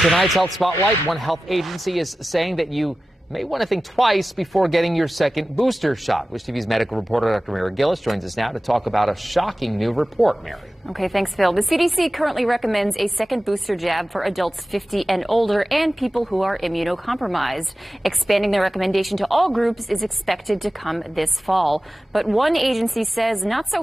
tonight's Health Spotlight, one health agency is saying that you may want to think twice before getting your second booster shot. Wish TV's medical reporter Dr. Mary Gillis joins us now to talk about a shocking new report, Mary. Okay, thanks, Phil. The CDC currently recommends a second booster jab for adults 50 and older and people who are immunocompromised. Expanding the recommendation to all groups is expected to come this fall. But one agency says not so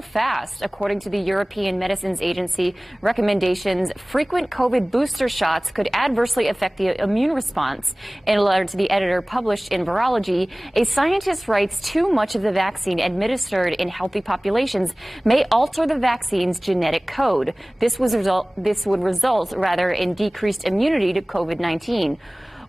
fast. According to the European Medicines Agency recommendations, frequent COVID booster shots could adversely affect the immune response. In a letter to the editor published in Virology, a scientist writes too much of the vaccine administered in healthy populations may alter the vaccine's genetic code. This, result, this would result rather in decreased immunity to COVID-19.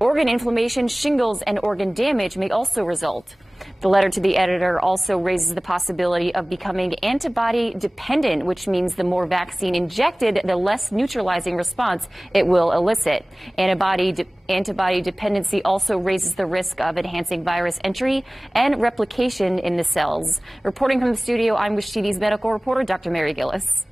Organ inflammation, shingles, and organ damage may also result. The letter to the editor also raises the possibility of becoming antibody dependent, which means the more vaccine injected, the less neutralizing response it will elicit. Antibody, de antibody dependency also raises the risk of enhancing virus entry and replication in the cells. Reporting from the studio, I'm Wish TV's medical reporter, Dr. Mary Gillis.